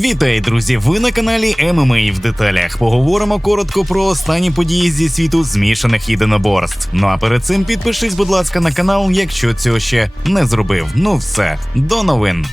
Вітаю, друзі! Ви на каналі ММА в деталях. Поговоримо коротко про останні події зі світу змішаних єдиноборств. Ну а перед цим підпишись, будь ласка, на канал, якщо цього ще не зробив. Ну все, до новин.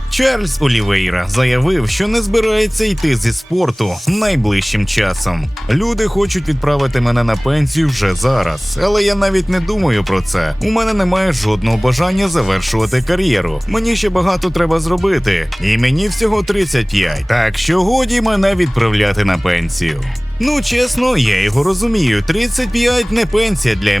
Чарльз Олівейра заявив, що не збирається йти зі спорту найближчим часом. Люди хочуть відправити мене на пенсію вже зараз, але я навіть не думаю про це. У мене немає жодного бажання завершувати кар'єру. Мені ще багато треба зробити, і мені всього 35. Так що годі мене відправляти на пенсію. Ну, чесно, я його розумію. 35 не пенсія для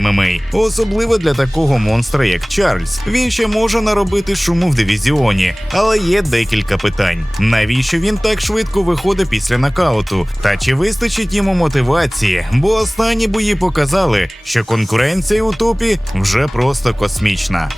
ММА, особливо для такого монстра, як Чарльз. Він ще може наробити шуму в дивізіоні, але є декілька питань. Навіщо він так швидко виходить після нокауту? Та чи вистачить йому мотивації? Бо останні бої показали, що конкуренція у топі вже просто космічна.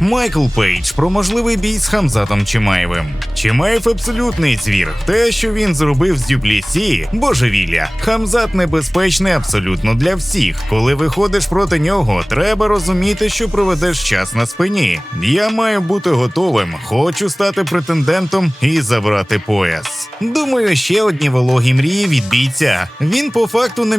Майкл Пейдж про можливий бій з Хамзатом Чимаєвим. Чимаєв абсолютний звір. Те, що він зробив з Дюплісі, божевілля. Хамзат небезпечний абсолютно для всіх. Коли виходиш проти нього, треба розуміти, що проведеш час на спині. Я маю бути готовим, хочу стати претендентом і забрати пояс. Думаю, ще одні вологі мрії від бійця. Він по факту не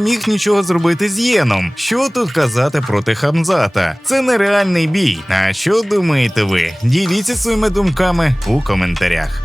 міг нічого зробити з Єном. Що тут казати проти Хамзата? Це нереальний бій. А що думаєте ви? Діліться своїми думками у коментарях.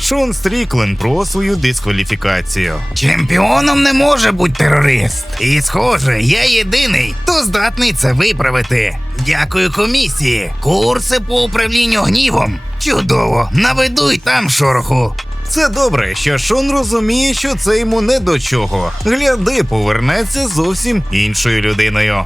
Шон Стріклен про свою дискваліфікацію. Чемпіоном не може бути терорист. І схоже, я єдиний, хто здатний це виправити. Дякую комісії. Курси по управлінню гнівом. Чудово, наведу й там шороху. Це добре, що Шон розуміє, що це йому не до чого. Гляди, повернеться зовсім іншою людиною.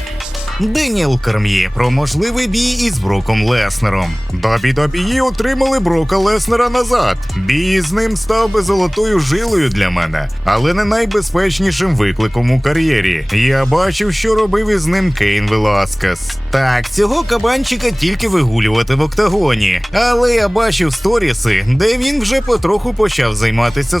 Деніел Карм'є про можливий бій із Броком Леснером. WWE отримали Брока Леснера назад. Бій з ним став би золотою жилою для мене, але не найбезпечнішим викликом у кар'єрі. Я бачив, що робив із ним Кейн Веласкес. Так, цього кабанчика тільки вигулювати в октагоні. Але я бачив сторіси, де він вже потроху почав займатися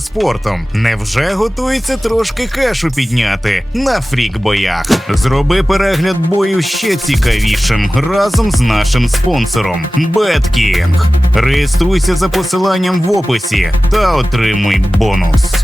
спортом. Невже готується трошки кешу підняти на фрік боях? Зроби перегляд бою ще цікавішим разом з нашим спонсором BetKing. Реєструйся за посиланням в описі та отримуй бонус.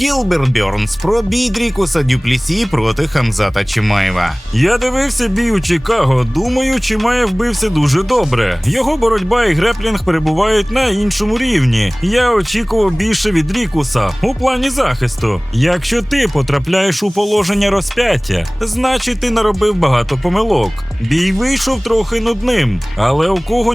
Гілберт Бьорнс про бій Дрікуса Дюплісі проти Хамзата Чимаєва. Я дивився бій у Чикаго. Думаю, Чимаєв бився дуже добре. Його боротьба і греплінг перебувають на іншому рівні. Я очікував більше від Рікуса у плані захисту. Якщо ти потрапляєш у положення розп'яття, значить ти наробив багато помилок. Бій вийшов трохи нудним, але у кого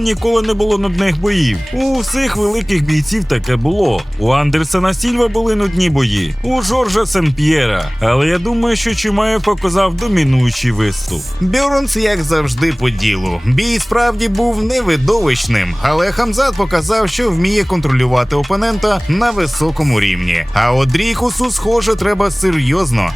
ніколи не було нудних боїв. У всіх великих бійців таке було. У Андерсена Сільва були нудні бої, у Жоржа Сен-П'єра. Але я думаю, що Чимаєв показав домінуючий виступ. Бьорнс, як завжди, по ділу. Бій справді був невидовищним, але Хамзат показав, що вміє контролювати опонента на високому рівні. А от Дрікусу, схоже, треба серйозно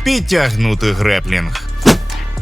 підтягнути греплінг.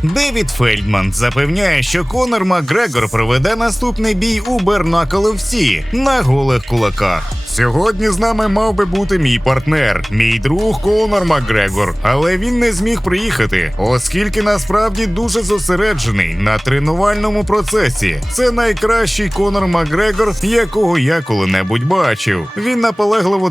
Девід Фельдман запевняє, що Конор Макгрегор проведе наступний бій у Бернакл FC на голих кулаках. Сьогодні з нами мав би бути мій партнер, мій друг Конор Макгрегор, але він не зміг приїхати, оскільки насправді дуже зосереджений на тренувальному процесі. Це найкращий Конор Макгрегор, якого я коли-небудь бачив. Він наполегливо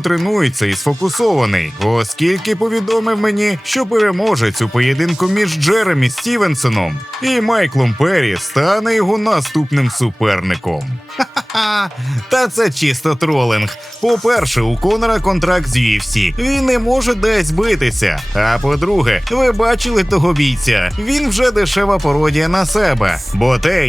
тренується і сфокусований, оскільки повідомив мені, що переможець у поєдинку між Джеремі Стівенсоном і Майклом Перрі стане його наступним суперником. Ха-ха-ха, та це чисто тролинг. По-перше, у Конора контракт з UFC. Він не може десь битися. А по-друге, ви бачили того бійця. Він вже дешева пародія на себе. Бо те,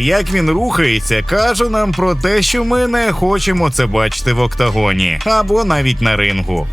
як він рухається, каже нам про те, що ми не хочемо це бачити в октагоні або навіть на рингу.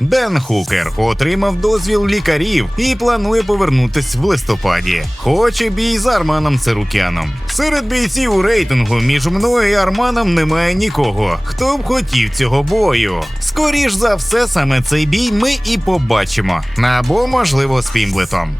Ден Хукер отримав дозвіл лікарів і планує повернутись в листопаді. Хоче бій з Арманом Церукяном. Серед бійців у рейтингу між мною і Арманом немає нікого, хто б хотів цього бою. Скоріш за все, саме цей бій ми і побачимо. Або, можливо, з Фімблетом.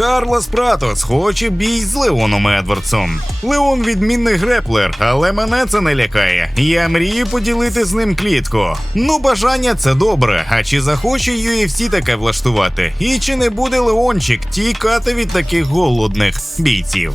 Карлос Пратос хоче бій з Леоном Едвардсом. Леон відмінний греплер, але мене це не лякає. Я мрію поділити з ним клітку. Ну, бажання це добре. А чи захоче UFC таке влаштувати? І чи не буде Леончик тікати від таких голодних бійців?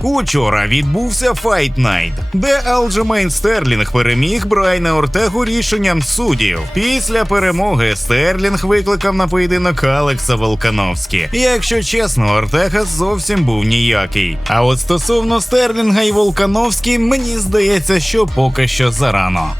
Учора відбувся Fight Night, де Алджемейн Стерлінг переміг Брайна Ортегу рішенням суддів. Після перемоги Стерлінг викликав на поєдинок Алекса Волкановські. Якщо чесно, Ортега зовсім був ніякий. А от стосовно Стерлінга і Волкановські, мені здається, що поки що зарано.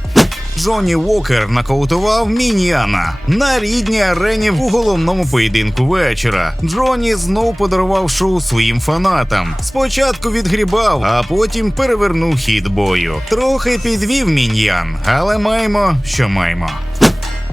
Джонні Уокер нокаутував Міньяна на рідній арені в головному поєдинку вечора. Джонні знов подарував шоу своїм фанатам. Спочатку відгрібав, а потім перевернув хід бою. Трохи підвів міньян, але маємо, що маємо.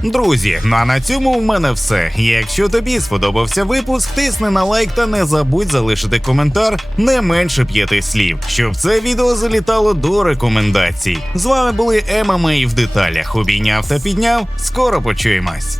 Друзі, ну а на цьому в мене все. Якщо тобі сподобався випуск, тисни на лайк та не забудь залишити коментар не менше п'яти слів, щоб це відео залітало до рекомендацій. З вами були ММА в деталях. Обійняв та підняв. Скоро почуємось.